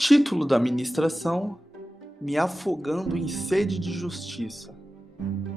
Título da ministração: Me afogando em sede de justiça.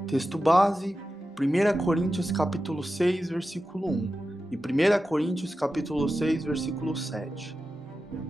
Texto base: 1 Coríntios capítulo 6, versículo 1 e 1 Coríntios capítulo 6, versículo 7.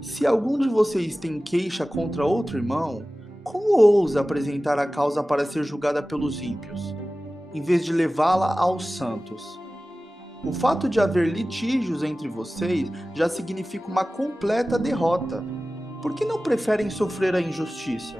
Se algum de vocês tem queixa contra outro irmão, como ousa apresentar a causa para ser julgada pelos ímpios, em vez de levá-la aos santos? O fato de haver litígios entre vocês já significa uma completa derrota por que não preferem sofrer a injustiça?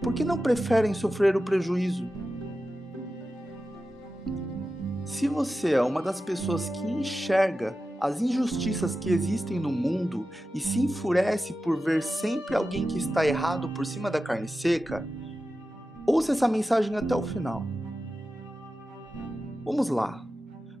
Por que não preferem sofrer o prejuízo? Se você é uma das pessoas que enxerga as injustiças que existem no mundo e se enfurece por ver sempre alguém que está errado por cima da carne seca, ouça essa mensagem até o final. Vamos lá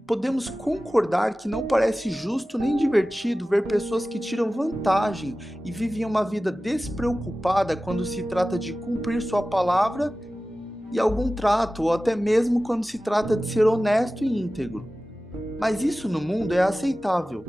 podemos concordar que não parece justo nem divertido ver pessoas que tiram vantagem e vivem uma vida despreocupada quando se trata de cumprir sua palavra e algum trato, ou até mesmo quando se trata de ser honesto e íntegro. Mas isso no mundo é aceitável.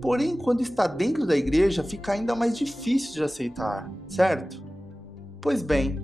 Porém, quando está dentro da igreja, fica ainda mais difícil de aceitar, certo? Pois bem,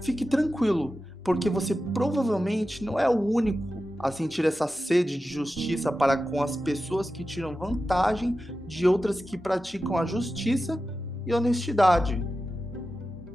fique tranquilo, porque você provavelmente não é o único a sentir essa sede de justiça para com as pessoas que tiram vantagem de outras que praticam a justiça e honestidade.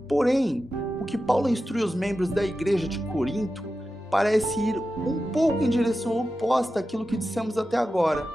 Porém, o que Paulo instrui os membros da igreja de Corinto parece ir um pouco em direção oposta àquilo que dissemos até agora.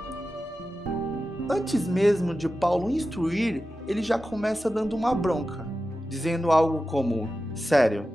Antes mesmo de Paulo instruir, ele já começa dando uma bronca, dizendo algo como: Sério,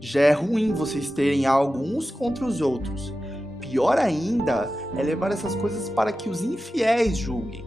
já é ruim vocês terem algo uns contra os outros Pior ainda é levar essas coisas para que os infiéis julguem.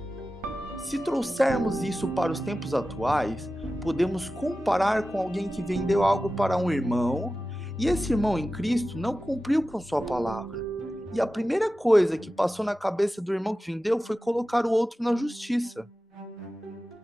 Se trouxermos isso para os tempos atuais, podemos comparar com alguém que vendeu algo para um irmão e esse irmão em Cristo não cumpriu com sua palavra. E a primeira coisa que passou na cabeça do irmão que vendeu foi colocar o outro na justiça.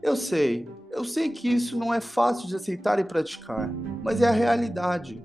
Eu sei, eu sei que isso não é fácil de aceitar e praticar, mas é a realidade.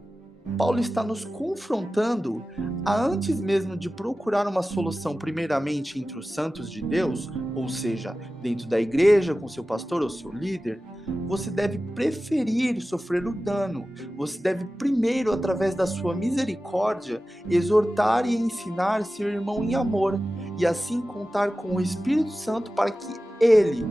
Paulo está nos confrontando a antes mesmo de procurar uma solução primeiramente entre os santos de Deus, ou seja, dentro da igreja com seu pastor ou seu líder, você deve preferir sofrer o dano. Você deve primeiro, através da sua misericórdia, exortar e ensinar seu irmão em amor, e assim contar com o Espírito Santo para que ele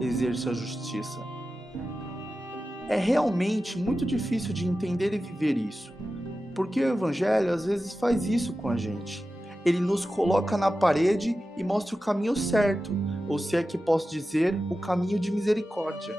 exerça a justiça. É realmente muito difícil de entender e viver isso. Porque o Evangelho às vezes faz isso com a gente. Ele nos coloca na parede e mostra o caminho certo, ou se é que posso dizer, o caminho de misericórdia.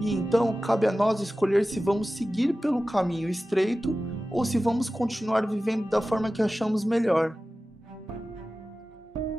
E então cabe a nós escolher se vamos seguir pelo caminho estreito ou se vamos continuar vivendo da forma que achamos melhor.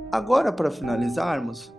Agora, para finalizarmos,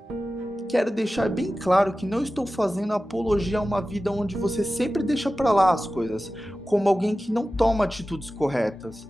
quero deixar bem claro que não estou fazendo apologia a uma vida onde você sempre deixa para lá as coisas, como alguém que não toma atitudes corretas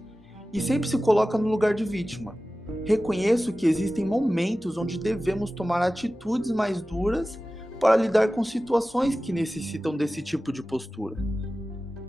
e sempre se coloca no lugar de vítima. Reconheço que existem momentos onde devemos tomar atitudes mais duras para lidar com situações que necessitam desse tipo de postura.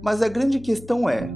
Mas a grande questão é: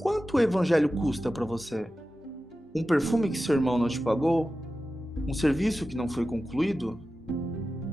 quanto o evangelho custa para você? Um perfume que seu irmão não te pagou? Um serviço que não foi concluído?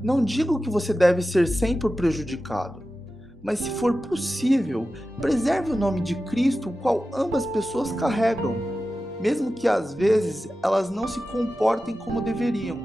Não digo que você deve ser sempre prejudicado, mas se for possível, preserve o nome de Cristo, o qual ambas pessoas carregam, mesmo que às vezes elas não se comportem como deveriam.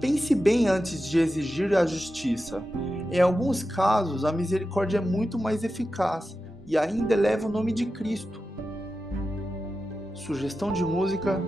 Pense bem antes de exigir a justiça. Em alguns casos, a misericórdia é muito mais eficaz e ainda eleva o nome de Cristo. Sugestão de música: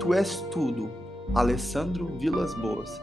Tu és tudo Alessandro Vilas Boas.